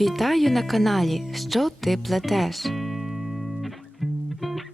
Вітаю на каналі Що ти плетеш?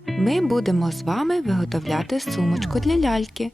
Ми будемо з вами виготовляти сумочку для ляльки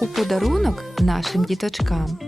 у подарунок нашим діточкам.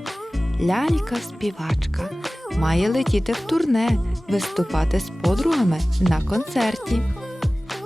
Лялька-співачка має летіти в турне, виступати з подругами на концерті.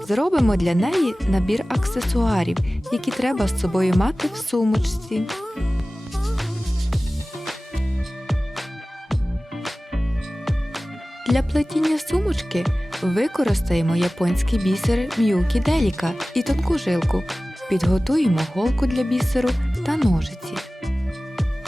Зробимо для неї набір аксесуарів, які треба з собою мати в сумочці. Для плетіння сумочки використаємо японський бісер М'юкі Деліка і тонку жилку. Підготуємо голку для бісеру та ножиці.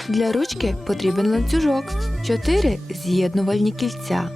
Для ручки потрібен ланцюжок, 4 з'єднувальні кільця,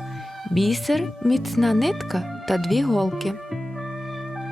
бісер, міцна нитка та дві голки.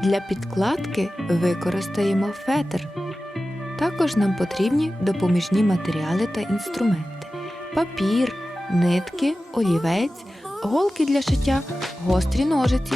Для підкладки використаємо фетр. Також нам потрібні допоміжні матеріали та інструменти: папір, нитки, олівець, голки для шиття, гострі ножиці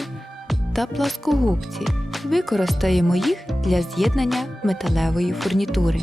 та пласкогубці. Використаємо їх для з'єднання металевої фурнітури.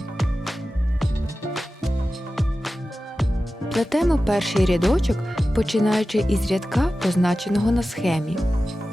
Плетемо перший рядочок, починаючи із рядка, позначеного на схемі.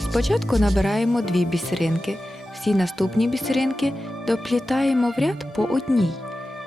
Спочатку набираємо дві бісеринки. Всі наступні бісеринки доплітаємо в ряд по одній.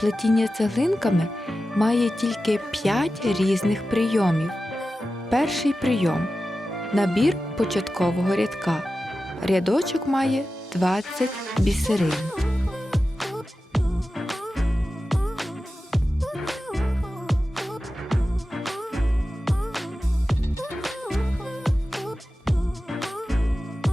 Плетіння цеглинками має тільки 5 різних прийомів. Перший прийом набір початкового рядка. Рядочок має 20 бісерин.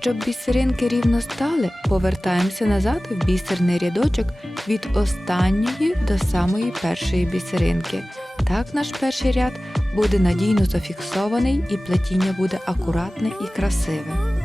Щоб бісеринки рівно стали, повертаємося назад в бісерний рядочок від останньої до самої першої бісеринки. Так наш перший ряд буде надійно зафіксований і плетіння буде акуратне і красиве.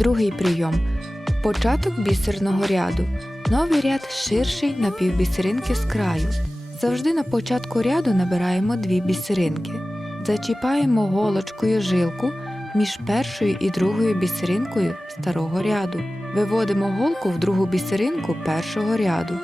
Другий прийом. Початок бісерного ряду. Новий ряд ширший на півбісеринки з краю. Завжди на початку ряду набираємо дві бісеринки. Зачіпаємо голочкою жилку між першою і другою бісеринкою старого ряду. Виводимо голку в другу бісеринку першого ряду.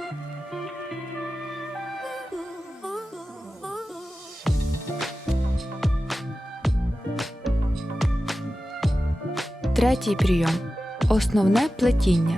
Третій прийом. Основне плетіння.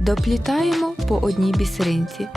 Доплітаємо по одній бісеринці.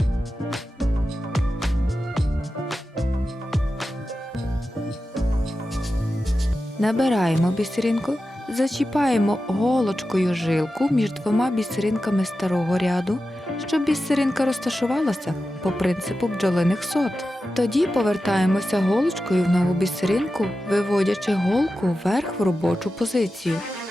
Набираємо бісеринку, зачіпаємо голочкою жилку між двома бісеринками старого ряду, щоб бісеринка розташувалася по принципу бджолиних сот. Тоді повертаємося голочкою в нову бісеринку, виводячи голку вверх в робочу позицію.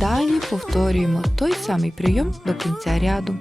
Далі повторюємо той самий прийом до кінця ряду.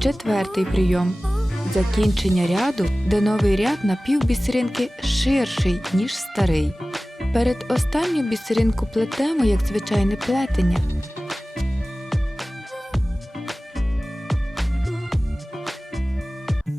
Четвертий прийом. Закінчення ряду, де новий ряд на півбісеринки ширший, ніж старий. Перед останню бісеринку плетемо як звичайне плетення.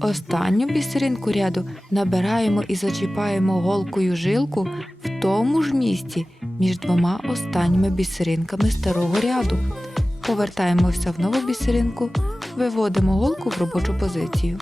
Останню бісеринку ряду набираємо і зачіпаємо голкою жилку в тому ж місці між двома останніми бісеринками старого ряду. Повертаємося в нову бісеринку, виводимо голку в робочу позицію.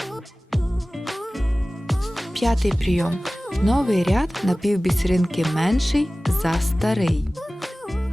П'ятий прийом. Новий ряд на півбісеринки менший за старий.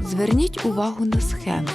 Зверніть увагу на схему.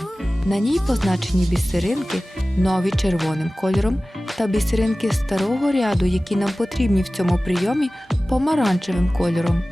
На ній позначені бісеринки нові червоним кольором та бісеринки старого ряду, які нам потрібні в цьому прийомі помаранчевим кольором.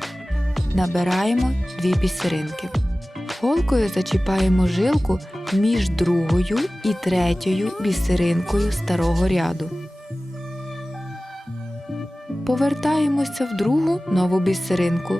Набираємо дві бісеринки. Голкою зачіпаємо жилку між другою і третьою бісеринкою старого ряду. Повертаємося в другу нову бісеринку.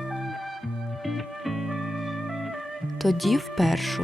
Тоді в першу.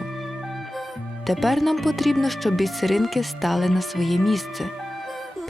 Тепер нам потрібно, щоб бісеринки стали на своє місце.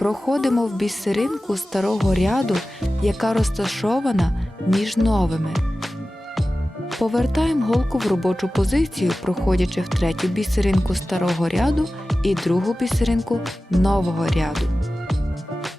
Проходимо в бісеринку старого ряду, яка розташована між новими. Повертаємо голку в робочу позицію, проходячи в третю бісеринку старого ряду і другу бісеринку нового ряду.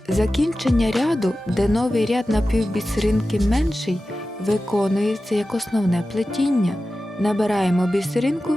Закінчення ряду, де новий ряд на півбісеринки менший, виконується як основне плетіння. Набираємо бісеринку,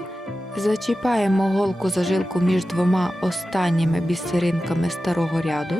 зачіпаємо голку за жилку між двома останніми бісеринками старого ряду,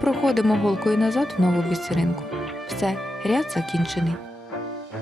проходимо голкою назад в нову бісеринку. Все, ряд закінчений.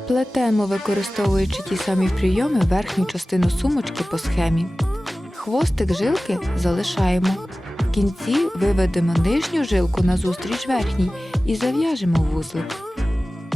Плетемо, використовуючи ті самі прийоми верхню частину сумочки по схемі. Хвостик жилки залишаємо. В кінці виведемо нижню жилку назустріч верхній і зав'яжемо вузлик.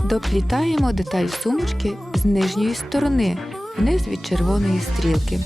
Доплітаємо деталь сумочки з нижньої сторони вниз від червоної стрілки.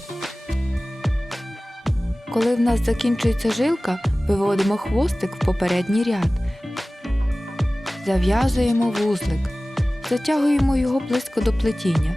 Коли в нас закінчується жилка, виводимо хвостик в попередній ряд. Зав'язуємо вузлик. Затягуємо його близько до плетіння.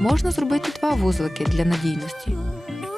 Можна зробити два вузлики для надійності.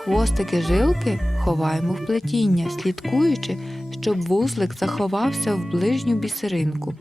Хвостики жилки ховаємо в плетіння, слідкуючи, щоб вузлик заховався в ближню бісеринку.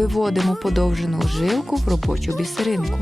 Виводимо подовжену жилку в робочу бісеринку.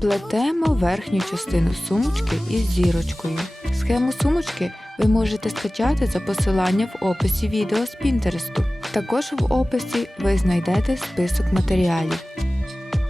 Плетемо верхню частину сумочки із зірочкою. Схему сумочки ви можете скачати за посиланням в описі відео з Пінтересту. Також в описі ви знайдете список матеріалів.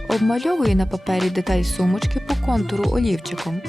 Обмальовую на папері деталь сумочки по контуру олівчиком.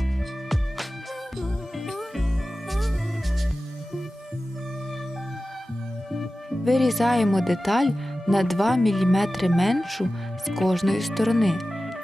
Вирізаємо деталь на 2 мм меншу з кожної сторони.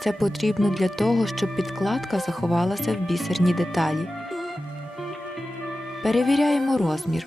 Це потрібно для того, щоб підкладка заховалася в бісерній деталі. Перевіряємо розмір.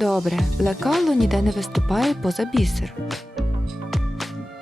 Добре, лекало ніде не виступає поза бісер.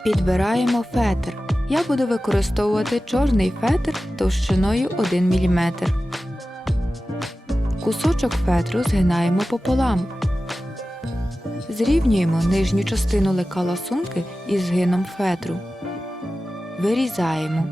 Підбираємо фетр. Я буду використовувати чорний фетр товщиною 1 мм. Кусочок фетру згинаємо пополам. Зрівнюємо нижню частину лекала сумки із згином фетру. Вирізаємо.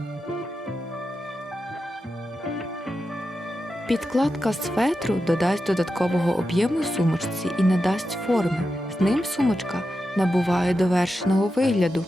Підкладка з фетру додасть додаткового об'єму сумочці і надасть форми. З ним сумочка набуває довершеного вигляду.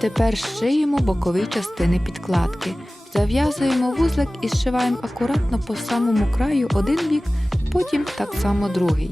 Тепер зшиємо бокові частини підкладки. Зав'язуємо вузлик і зшиваємо акуратно по самому краю один бік, потім так само другий.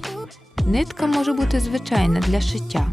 Нитка може бути звичайна для шиття.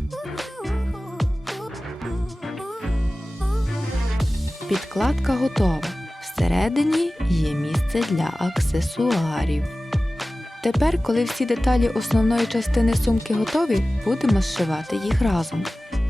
Підкладка готова. Всередині є місце для аксесуарів. Тепер, коли всі деталі основної частини сумки готові, будемо зшивати їх разом.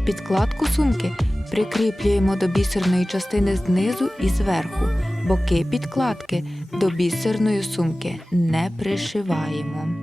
Підкладку сумки прикріплюємо до бісерної частини знизу і зверху. Боки підкладки до бісерної сумки не пришиваємо.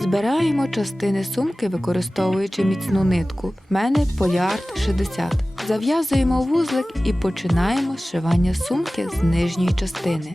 Збираємо частини сумки, використовуючи міцну нитку. В мене поліард 60. Зав'язуємо вузлик і починаємо зшивання сумки з нижньої частини.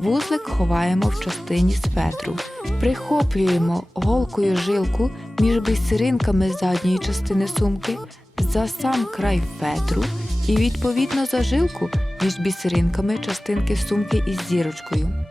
Вузлик ховаємо в частині з фетру. Прихоплюємо голкою жилку між бісеринками задньої частини сумки за сам край фетру і відповідно за жилку між бісеринками частинки сумки із зірочкою.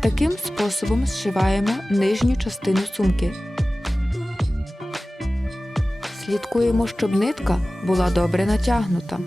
Таким способом зшиваємо нижню частину сумки. Слідкуємо, щоб нитка була добре натягнута.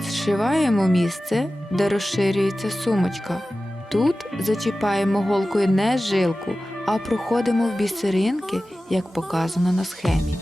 Зшиваємо місце, де розширюється сумочка. Тут зачіпаємо голкою не жилку, а проходимо в бісеринки, як показано на схемі.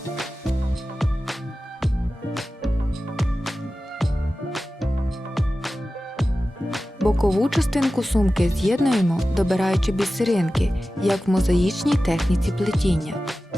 Бокову частинку сумки з'єднуємо, добираючи бісеринки, як в мозаїчній техніці плетіння.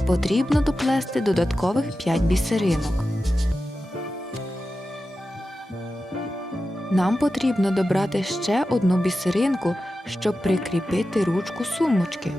Потрібно доплести додаткових 5 бісеринок. Нам потрібно добрати ще одну бісеринку, щоб прикріпити ручку сумочки.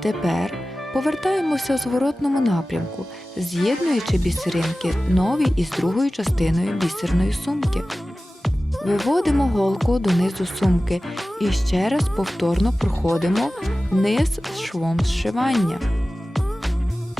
Тепер повертаємося в зворотному напрямку, з'єднуючи бісеринки нові із другою частиною бісерної сумки. Виводимо голку донизу сумки і ще раз повторно проходимо низ з швом зшивання.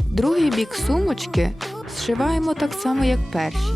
Другий бік сумочки зшиваємо так само, як перший.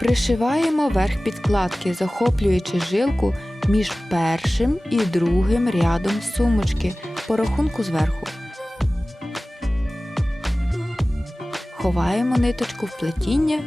Пришиваємо верх підкладки, захоплюючи жилку між першим і другим рядом сумочки по рахунку зверху. Ховаємо ниточку в плетіння.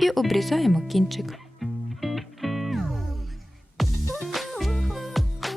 І обрізаємо кінчик.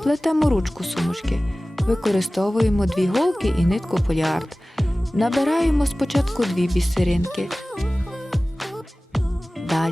Плетемо ручку сумочки. Використовуємо дві голки і нитку поліард. Набираємо спочатку дві бісеринки.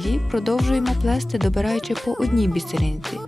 Далі продовжуємо плести, добираючи по одній бісеринці.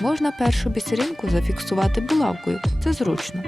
Можна першу бісеринку зафіксувати булавкою. Це зручно.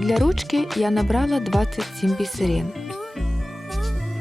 Для ручки я набрала 27 бісерин.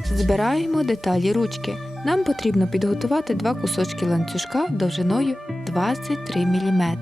Збираємо деталі ручки. Нам потрібно підготувати два кусочки ланцюжка довжиною 23 мм,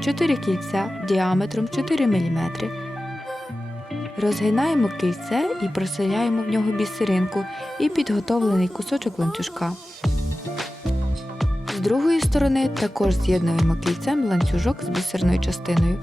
4 кільця діаметром 4 мм. Розгинаємо кільце і проселяємо в нього бісеринку і підготовлений кусочок ланцюжка. З другої сторони також з'єднуємо кільцем ланцюжок з бісерною частиною.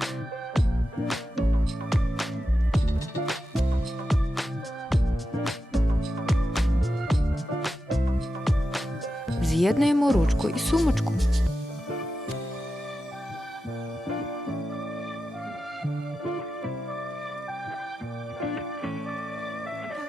З'єднуємо ручку і сумочку.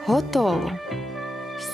Готово!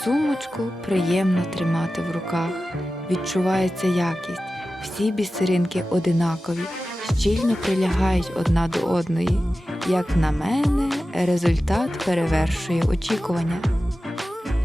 Сумочку приємно тримати в руках. Відчувається якість. Всі бісеринки одинакові, щільно прилягають одна до одної. Як на мене, результат перевершує очікування.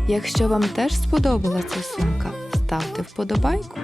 Якщо вам теж сподобалася сумка, ставте вподобайку.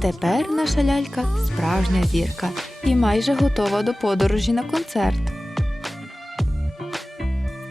Тепер наша лялька справжня зірка і майже готова до подорожі на концерт.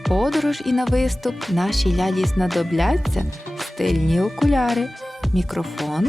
Подорож і на виступ нашій лялі знадобляться стильні окуляри, мікрофон,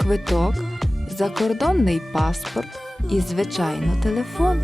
квиток, закордонний паспорт і, звичайно, телефон.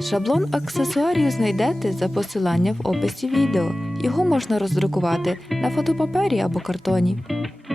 Шаблон аксесуарів знайдете за посиланням в описі відео. Його можна роздрукувати на фотопапері або картоні.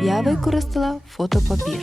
Я використала фотопапір.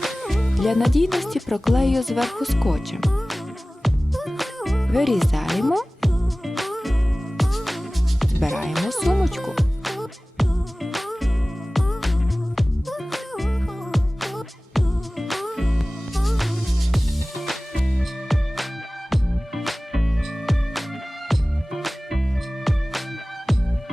Для надійності проклею зверху скотчем. Вирізаємо, збираємо сумочку.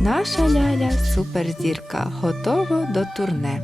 Наша ляля суперзірка готова до турне.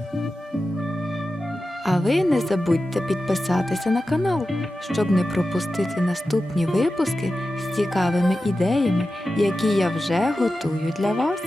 А ви не забудьте підписатися на канал, щоб не пропустити наступні випуски з цікавими ідеями, які я вже готую для вас.